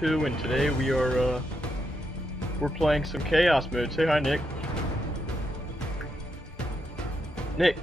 Pooh, and today we are, uh, we're playing some Chaos mode. Say hi, Nick. Nick.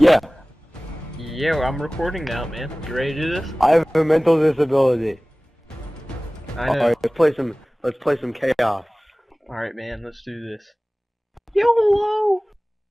Yeah, Yeah, I'm recording now, man. You ready to do this? I have a mental disability. I know. Alright, let's play some let's play some chaos. Alright, man, let's do this. YOLO!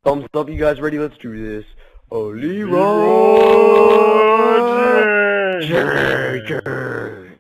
Thumbs up, you guys ready? Let's do this. Oh, Leroy! Jenkins.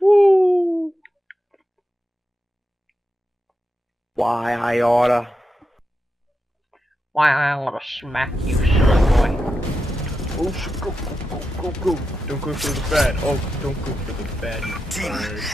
Woo! Why I oughta. Why I wanna smack you, son boy. Oh, sh- go, go, go, go, go. Don't go for the bad. Oh, don't go for the bad. Team,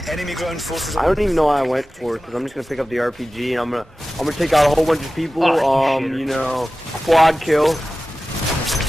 enemy ground forces. I don't even know why I went for it, because I'm just gonna pick up the RPG and I'm gonna I'm gonna take out a whole bunch of people, Oh, you um, shitter. you know, quad kill.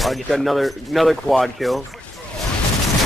I just got another another quad kill.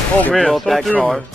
Oh Gonna man, blow up stop that car. this.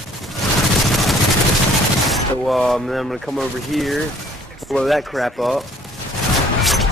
So um then I'm gonna come over here, blow that crap up.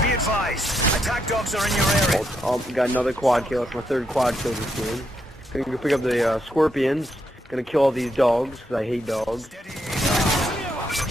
Be advised, attack dogs are in your area. Oh, got another quad kill. It's my third quad kill this game. Gonna go pick up the uh, scorpions. Gonna kill all these dogs because I hate dogs.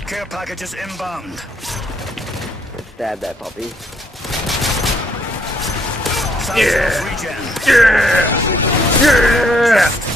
Care packages inbound. Let's stab that puppy. Yeah. Regen. Yeah!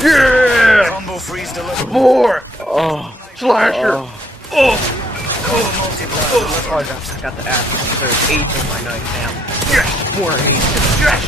Yeah! Combo freeze delivery. More! Oh, Slasher! oh. Oh! Oh, delivered. I got, I got the ass. There's eight in my knife now. Yes! More AIDS. Yes!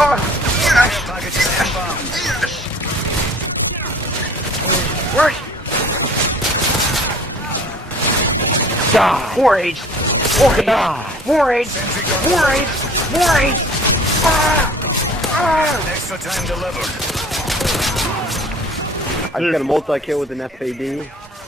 Ah! Yes! Care packages inbound. Yes! Right! Die! More AIDS! More AIDS! Die! More AIDS! Sentry gun More delivered. AIDS! More AIDS! Ah! Ah! Extra time delivered. I just got a multi-kill with an FAD.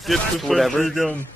Get the Whatever. sentry gun.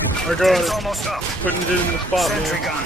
I got It's it. almost up. Putting it in the spot, Sentry man. gun.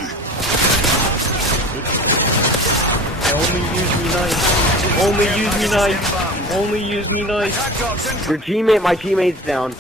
I only use me knife. Only use me packages knife. Only use me knife. Attack. Your teammate, my teammate's down.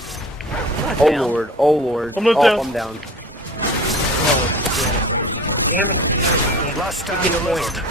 Oh down. lord, oh lord. I'm not oh, down. I'm down. Last stand Get away. delivered.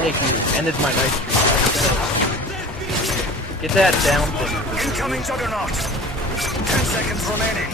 You ended my knife streak. Get that down thing. Incoming juggernaut. Ten seconds remaining.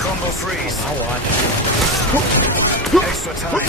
Combo freeze. I'll watch. Extra time.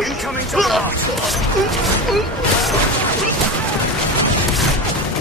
Incoming juggernaut.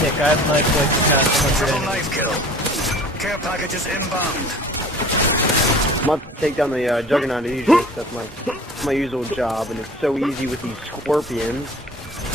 Nick, I've knifed like the past Triple 100 knife kill. Care packages inbound. I'm about to take down the uh, Juggernaut as usual. 'cause That's my my usual job, and it's so easy with these scorpions.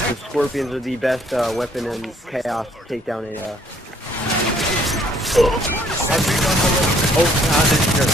The scorpions are the best uh, weapon in chaos to take down a. Uh, Sentry gun delivered. Oh, god, this jerk.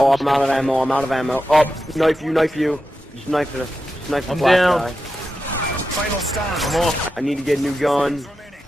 oh, I'm out of ammo. I'm out of ammo. Oh, knife you, knife you. Just knife the, just knife the I'm black down. guy. Final stand. I'm off. I need to get a new gun. Remaining.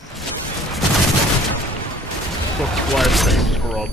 Suck squire thing, scrub.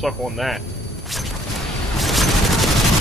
Suck on that.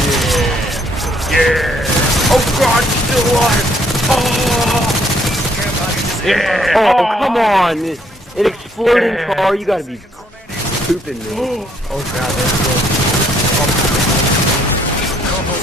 Yeah. Yeah. Oh god, still alive. Oh. Care packages Yeah. Oh, come on! An exploding Yeah. car? You gotta be pooping me. Oh god, that's good. Combo.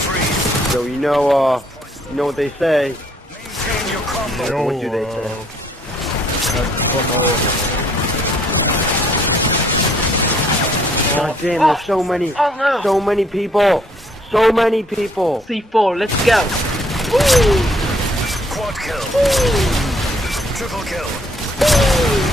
So you know, uh, you know what they say. Maintain your combo. What do they say? God damn, there's so many, Oh no! so many people, so many people. C4, let's go! Quad kill. Triple kill. Quad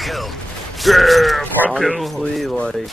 kill. Yeah, fuck you! Honestly, like,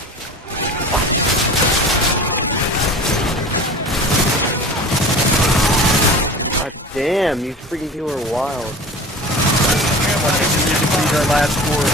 God damn, these freaking people are wild. Care packages We inbound. defeat our last score,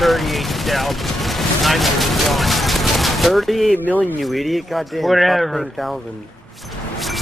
38,901. 38 million, you idiot! God damn, Whatever. stop saying thousand.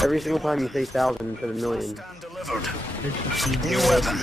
Every single time you say thousand instead of million. Stand delivered. It's the C4. New weapon.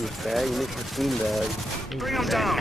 You bag, you missed the steam bag. Bring him down.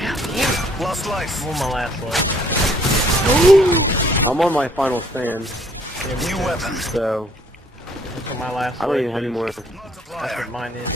Lost life. I'm on my last one. I'm on my final stand, New weapon. so That's on my last I don't one. even have any more. That's what mine is.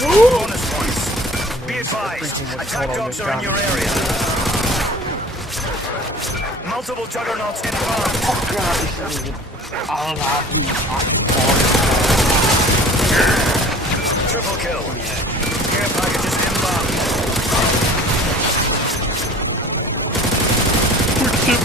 Bonus points. Be advised, attack dogs are in your area. Multiple juggernauts inbound. God, this is... I'll not be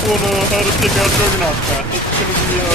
on uh, how to take out Juggernaut fast. It's gonna be uh,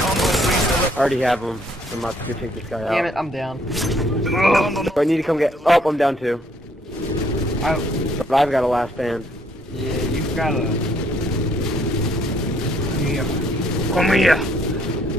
Combo freeze delivered. I already have him. I'm about to go take this guy out. Damn it, I'm down. Combo Do I need to come get... Oh, I'm down too. I, But I've got a last stand. yeah, you've gotta. Yeah. Come here.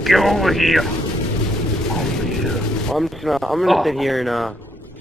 Get over here. Come here. I'm just gonna... I'm gonna Oh. sit here and, uh...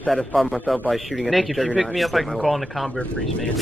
Satisfy myself by shooting at Nick, the if you pick me up, I can call in the combat freeze, man.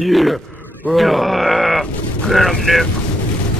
Yeah! Yeah, get him, Nick.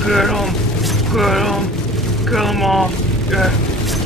Get him. Get him. Kill him all. Yeah.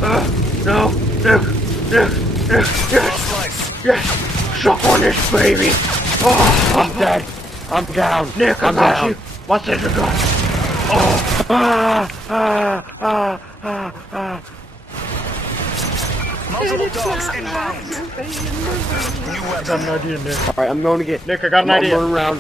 Uh, no. Nick. Nick. Nick. Yes. Yes. Suck on this, baby. Oh, I'm dead! I'm down! Nick, I I'm got down. you. What's this you got? Oh, Ah! Ah! Ah! Ah! Ah! Multiple dogs inbound. New I got weapon. an idea, Nick. Alright, I'm going to get... Nick, I got an I'm idea. running around.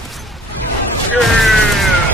Yeah.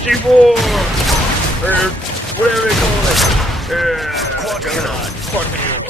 C4. Or whatever they call it. Yeah. Quad cannon. Quad cannon.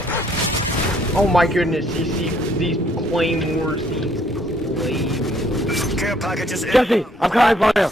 Oh my goodness, these these, these claymores, these claymores. Care packages Jesse! I'm coming for you!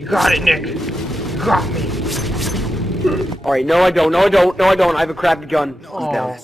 You got it, Nick. You got me. Alright, no I don't, no I don't, no I don't. I have a crappy gun. I'm Oh, down.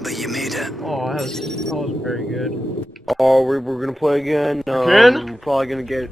But you made it. Oh, that was that was very good. Oh, we're, we're gonna play again. Um, Again? We're probably gonna get...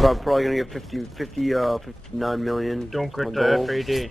prob- Probably gonna get 50, 50, uh, 59 million. Don't My get goal. the FAD.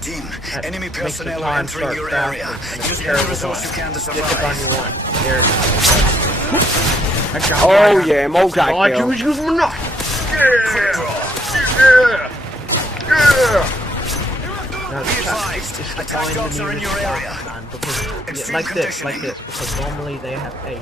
Team, That enemy personnel are entering your area. and it's Use terrible any resource you can to Get the gun you survive. want. There. I got Oh mine. yeah, multi All I do kill. is use my knife. Quick Yeah. draw. Yeah. Yeah. Be advised, attack dogs are in your stop area. Sign, because- yeah, like this, like this, because normally they have a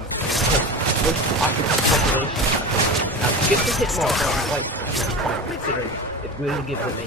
most occupant populations have. Now, to get the hit mark on the white, considering it will give them a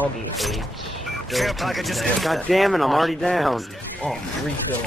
doggy AIDS. Care packages Doggy. God damn it, I'm already down. Oh, refill.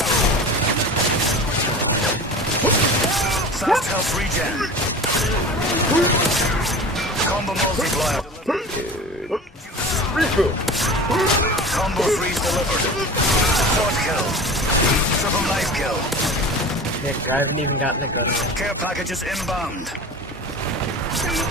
Fast health regen. Combo multiplier. Refill. Combo freeze delivered. Quad kill. Triple knife kill. Nick, I haven't even gotten the gun yet. Care packages inbound.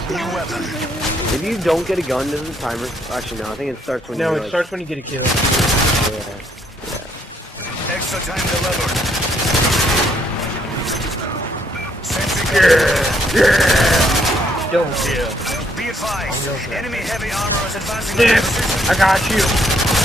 New weapon. If you don't get a gun, does the timer? Actually, no. I think it starts when No, you it like, starts when you get a kill. Yeah. Extra time delivered. Sentry gun. Double kill. Be advised. Oh, enemy heavy armor is advancing on Nick, your position. I got you.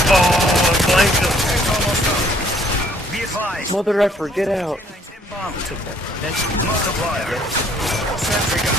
Oh, blanked him. It's almost up. Be advised. Mother effer, get out. Inbound. Then Multiplier. Sentry gun.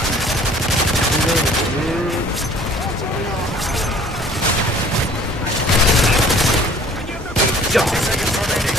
Seconds remaining.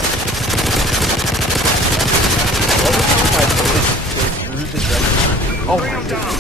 Oh my him down.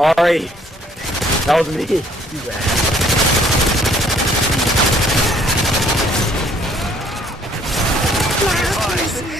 Sorry. That was me. Be advised.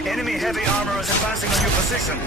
Enemy heavy armor is advancing on your position.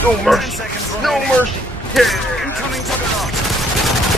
No mercy. No mercy. Yeah. Incoming juggernaut.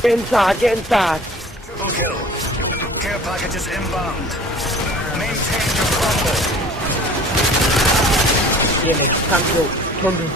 Get inside, get inside. Triple kill. Care packages inbound. Maintain your combo. Yeah, Nick, time to go. Time to.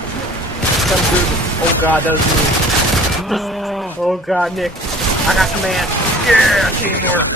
Time to. Oh god, that was me. Oh god, Nick. I got command. Yeah, teamwork.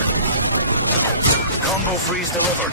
Combo freeze delivered.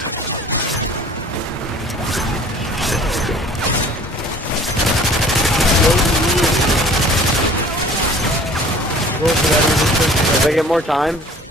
Go for that Did I get more time? Time.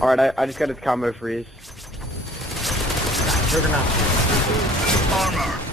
Alright, I, I just got his combo freeze. Juggernaut. Armor.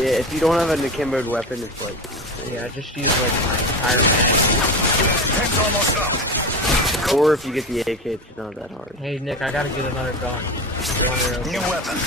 Yeah, if you don't have an akimboed weapon, it's like... Yeah, just use, like my entire mag. Pin's almost up. Or if you get the AK, it's not that hard. Hey, Nick, I gotta get another gun. Go on there. New weapon.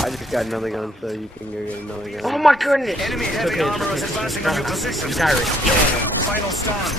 I just got another gun, so you can go get another gun. Oh my goodness! Enemy It's heavy okay, armor is advancing on your uh, position. Skyrim. Final stand.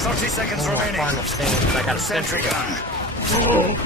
30 seconds Oh, remaining. final stand. I got a Sentry sentry. gun.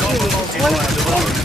Combo multiplier delivered.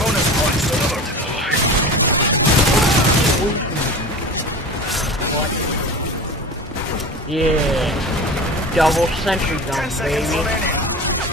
Bonus points delivered. Yeah. Double sentry gun, baby.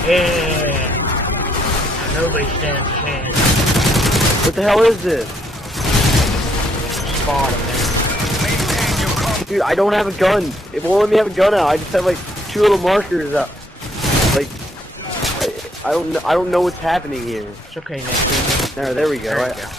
Yeah. Nobody stands a chance. What the hell is this? Spot him, man. Maintain your comfort. Dude, I don't have a gun. It won't let me have a gun out. I just have like two little markers up. Like, I, I don't know. I don't know what's happening here. It's okay, Nick. There, there we go. There I- you go.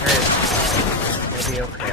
There it is. It'll be okay.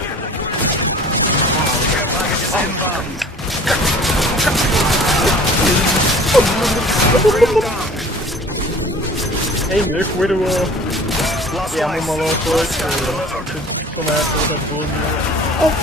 I Hey, Nick, where do, uh, Last yeah, I'm life. on my last Last life, stand uh, delivered. some assholes that blew me up.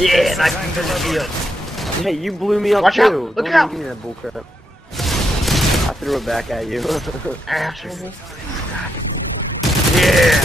Yeah, nice and finish deal. Hey, you blew me up Watch too. out, look Don't out. Give me that bullcrap. I threw it back at you. Asshole. Yeah!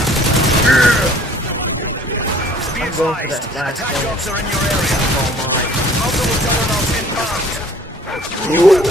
I'm going for that last one. dogs are in your area. Oh my. Multiple juggernauts inbound.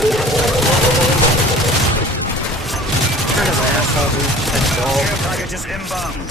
Kind of an asshole who said dog. Care packages inbound.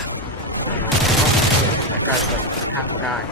That guy's like half a guy.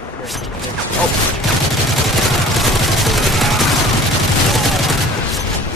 Oh.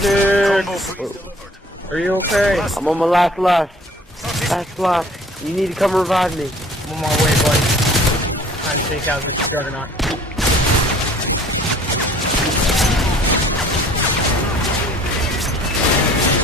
Nick, Combo free delivered. are you okay? I'm on my last life. Last life. You need to come revive me. I'm on my way, buddy. Time to take out this juggernaut.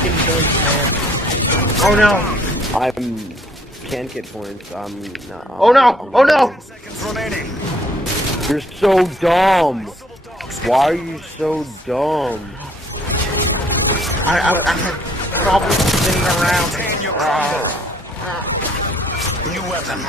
Chicken joints, man. Oh no! I'm can't get points. I'm no. Oh no! Oh no! You're so dumb. Why are you so dumb? I, I, I had problems spinning around. Maintain your Ah. New weapon.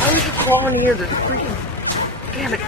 Why was you crawling here? There's freaking... Damn it.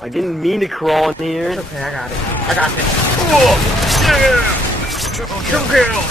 I didn't mean to crawl in here. It's okay, I got it. I got this. Oh, yeah! Triple kill. kill!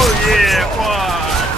Oh yeah, what?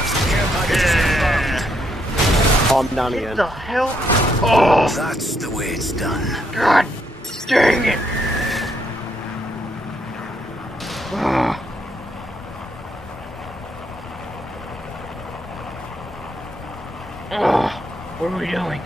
Packages inbound. Calm down What again. the hell? Oh, That's the way it's done. god dang it! Ah. Oh, what are we doing?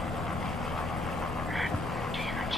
God damn it.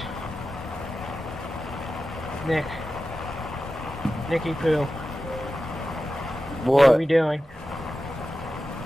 Nick. Nicky Poo. What are we doing?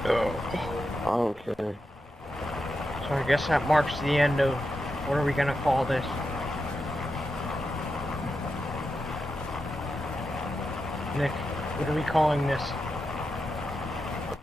Oh. I don't care. So I guess that marks the end of what are we gonna call this? Nick, what are we calling this?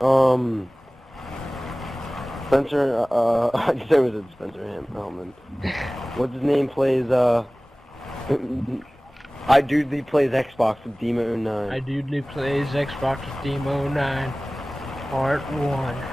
Um. Spencer, uh, I just said it was Spencer Ham- Hellman. What's his name plays, uh, I he plays Xbox with Dima 9. iDUDELY plays Xbox with Dima 9, Part 1.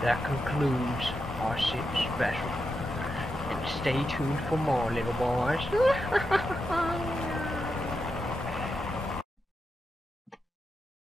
That concludes our special. And stay tuned for more, little boys.